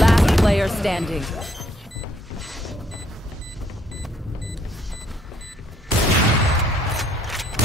Last player standing.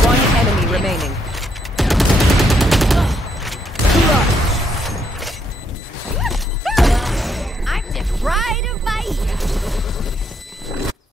One enemy remaining.